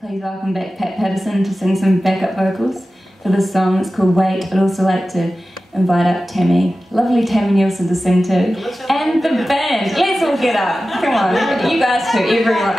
please welcome back Pat Pattison to sing some backup vocals for this song. It's called Wait. I'd also like to invite up Tami, lovely Tami Neilson to sing too, and the band. Let's all get up. Come on, you guys too, everyone.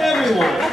Everyone.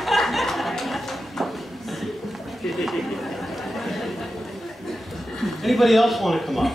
Anybody else want to come up?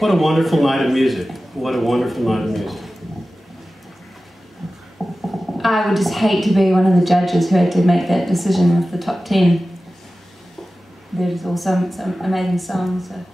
what a wonderful night of music. What a wonderful night of music. I would just hate to be one of the judges who had to make that decision with the top 10. There's all some, some amazing songs. So.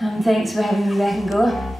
Um, thanks for having me back in Gore.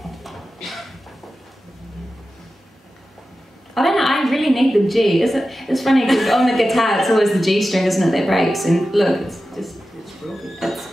I don't know, I really need the G. Is it, it's funny because on the guitar it's always the G string, isn't it, that breaks. And look, it's just. It's broken. It's.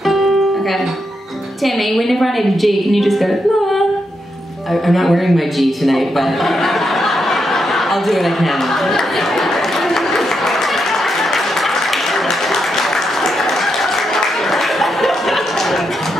Okay. Tami, whenever I need a G, can you just go, la? I'm not wearing my G tonight, but I'll do what I.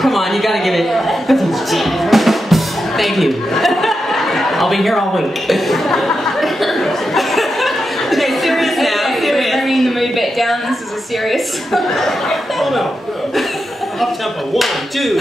Come on, you gotta give it. Thank you. I'll be here all week. okay, serious now. We're Serious. bringing the mood back down. This is a serious. Oh no. no. Up tempo. One, two.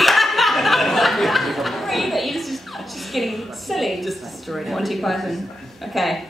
But you're just, just getting silly. Just destroyed it. Monty Python. Okay.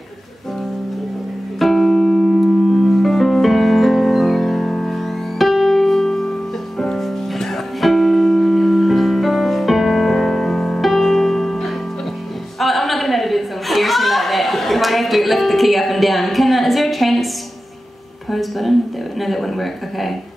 Button? No, that wouldn't work. Okay.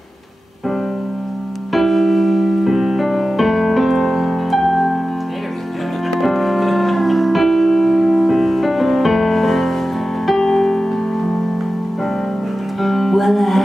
Well, I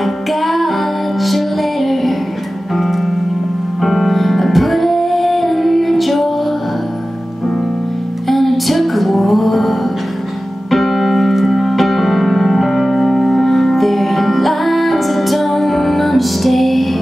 stay.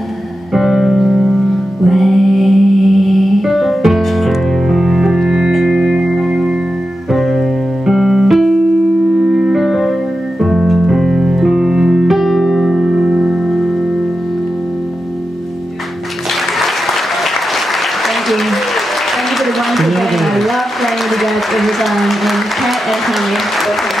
Playing with you guys every time. And Kat and Tommy.